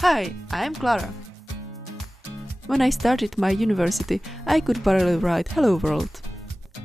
Hi, I'm Klara. When I started my university, I could barely write Hello World.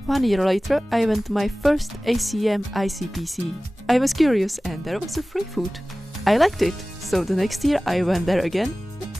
One year later, I went to my first ACM ICPC. I was curious and there was a free food. I liked it, so the next year I went there again,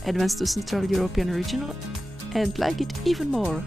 advanced to Central European Regional, and liked it even more.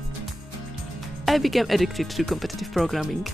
I became addicted to competitive programming.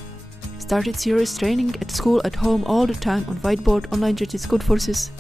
Started serious training at school, at home, all the time on whiteboard, online chatted Codeforces.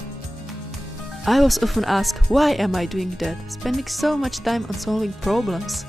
I was often asked why am I doing that, spending so much time on solving problems.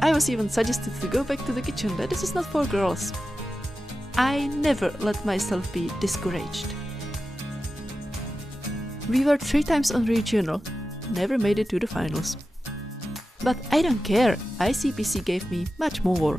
I was even suggested to go back to the kitchen, that this is not for girls. I never let myself be discouraged. We were three times on regional, never made it to the finals. But I don't care, ICPC gave me much more.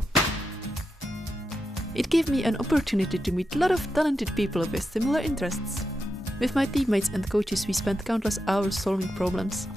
It gave me an opportunity to meet a lot of talented people with similar interests. With my teammates and coaches, we spent countless hours solving problems.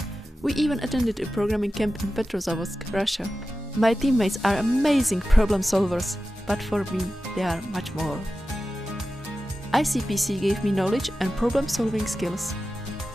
We even attended a programming camp in Petrozavodsk, Russia. My teammates are amazing problem solvers, but for me, they are much more. ICPC gave me knowledge and problem solving skills.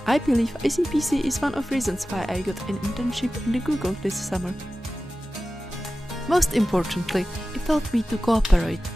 I believe ICPC is one of reasons why I got an internship in the Google this summer. Most importantly, it taught me to cooperate,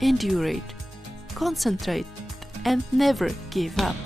endure, concentrate, and never give up.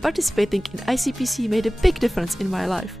Participating in ICPC made a big difference in my life,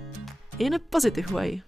in a positive way.